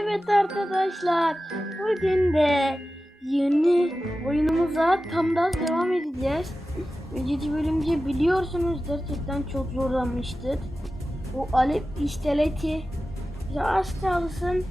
Evet arkadaşlar, bugün de yeni oyunumuza tam da devam edeceğiz. Önceki bölümce biliyorsunuz gerçekten çok zorlanmıştık. Bu alev isteleti bize az kalsın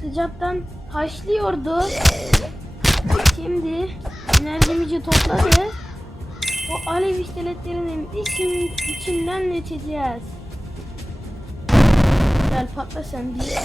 sıcaktan haşlıyordu. Şimdi enerjimizi topladı. O alev isteletlerinin için, içinden geçeceğiz. Gel patla sen diye.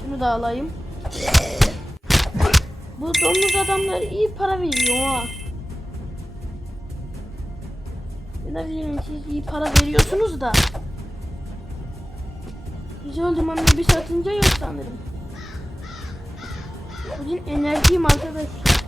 Şunu da alayım. Bu domuz adamlar iyi para veriyor ha. Ne bileyim siz iyi para veriyorsunuz da. Biz öldüm ama bir satınca yok sanırım. Bugün enerjiyim arkadaşlar.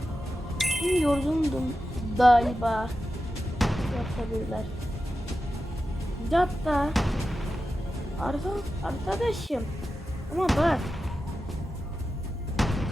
Bugün yorgundum galiba. Yapabilirler. Hatta Arka, arkadaşım. Ama bak.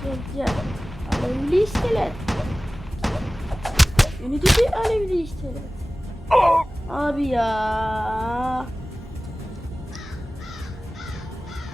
Gel gel. Alevli isteler. Yönetici alevli isteler. Abi ya.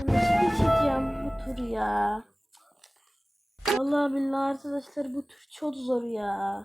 Nasıl geçeceğim bu tur ya? Vallahi billahi arkadaşlar bu tur çok zor ya.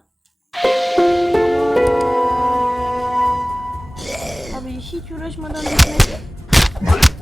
Abi hiç uğraşmadan bitmek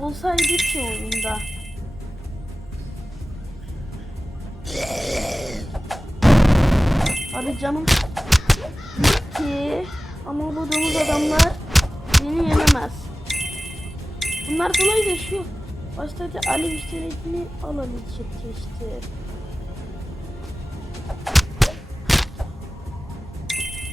olsaydı ki oyunda. Abi canım bitti. Ama bu domuz adamlar beni yenemez. Bunlar kolay geçiyor. Baştaki alev işaretini alabilecek işte.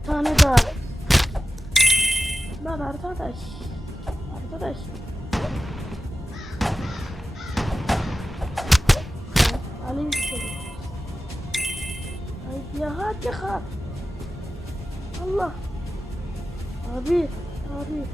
Bir tane daha. Lan arkadaş. Arkadaş. Alev istedim. Ay yahat yahat. Allah. Abi. Abi.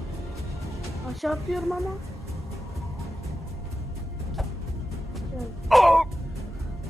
Aşağı atlıyorum ama.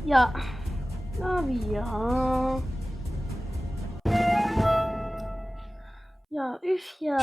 Ya. Abi ya? Ya üf ya.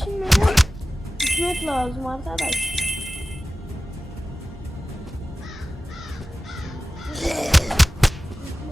Canımızın etişmeden gitmek lazım arkadaş.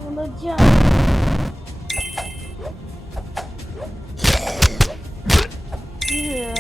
Olacak. Yürü.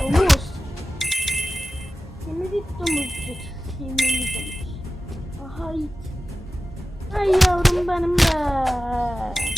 Domuz. Yemin et domuzcuk. Yemin domuz. Aha it. Ay yavrum benim be.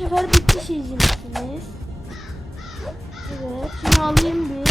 Sefer bitti sizimsiniz. Evet. Şunu alayım bir.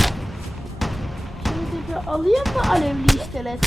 Şimdi bir alayım mı alevli iştelet?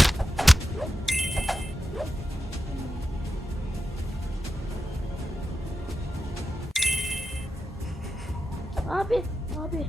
Abi, abi.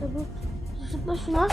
Çabuk. Zıpla şuna.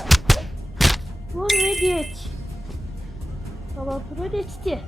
Vur ve geç. Tamam, pro geçti.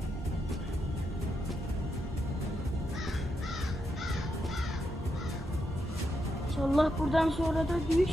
İnşallah buradan sonra da düş.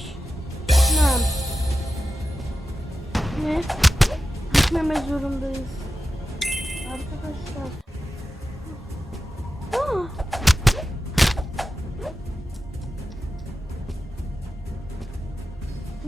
Tamam. Ne? Gitmeme zorundayız. Arkadaşlar. Aa.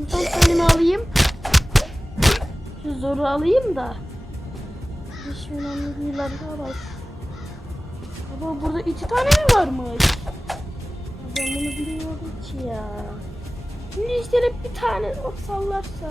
Son tanemi alayım. Şu zoru alayım da. Hiç önemli değil arkadaş. Ama burada iki tane mi varmış? Ben bunu bilmiyordum ki ya. Şimdi işte hep bir tane o sallarsa.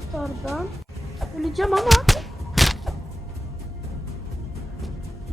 Tutardan. Öleceğim ama.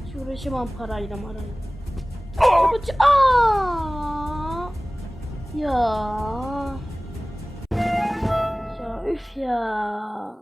Hiç uğraşamam parayla marayla. Çabuk. Aa! Ya. Ya üf ya.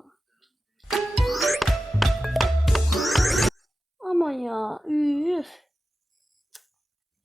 Ama ya üf.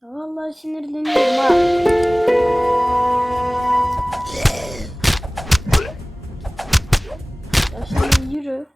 Vallahi sinirleniyorum ha. Ya şimdi yürü.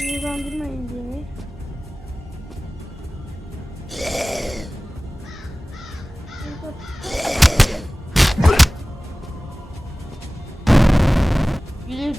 Uyandırmayın beni. Güle güle.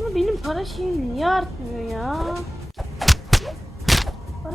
Ama benim para şeyim niye artmıyor ya?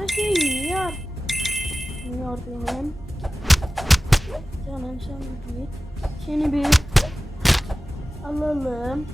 Niye artmıyor benim? Canım sen bir seni bir alalım.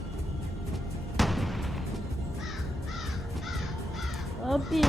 Abi.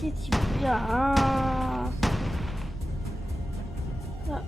Git ya. Ya.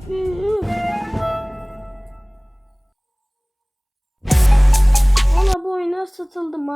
Valla bu oyuna satıldım ha.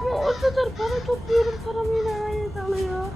Ama o kadar para topluyorum param yine hayat alıyor.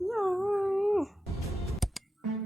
Ya.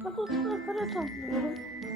Kadar para topluyorum.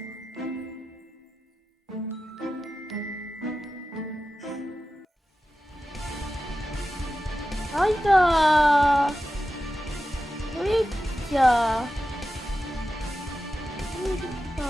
Evet ya. Evet ya.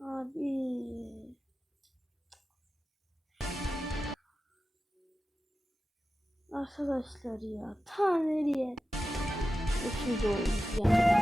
Abi. Arkadaşlar ya ta nereye? Üçüncü oyun yani.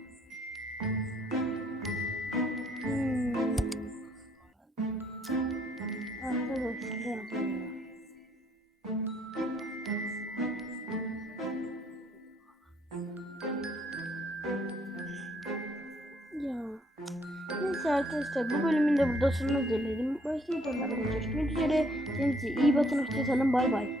Neyse arkadaşlar bu bölümün de burada sonuna gelelim. Videolarda görüşmek üzere. Kendinize iyi bakın. Hoşçakalın. Bay bay.